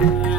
Yeah.